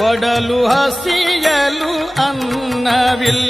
ಒಡಲು ಹಸಿಯಲು ಅನ್ನವಿಲ್ಲದಲೆ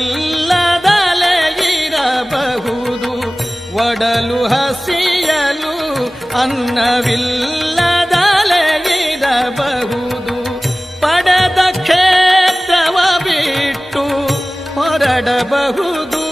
ಇರಬಹುದು. ಒಡಲು ಹಸಿಯಲು ಅನ್ನವಿಲ್ಲದಲೆ ಇರಬಹುದು. ಪಡೆದ ಕ್ಷೇತ್ರವ ಬಿಟ್ಟು ಹೊರಡಬಹುದು.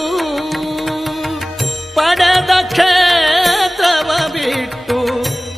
ಪಡೆದ ಕ್ಷೇತ್ರವ ಬಿಟ್ಟು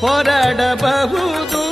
ಹೊರಡಬಹುದು.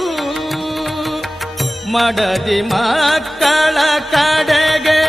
ಮಡದಿ ಮಕ್ಕಳ ಕಡೆಗೆ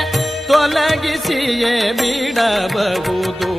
ತೊಲಗಿಸಿಯೇ ಬಿಡಬಹುದು.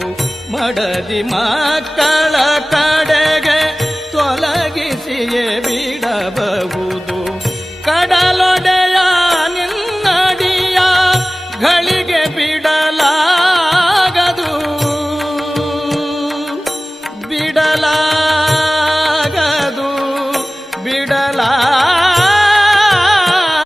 ಮಡದಿ ಮಕ್ಕಳ ಕಡೆಗೆ ತೊಲಗಿಸಿಯೇ ಬಿಡಬಹುದು.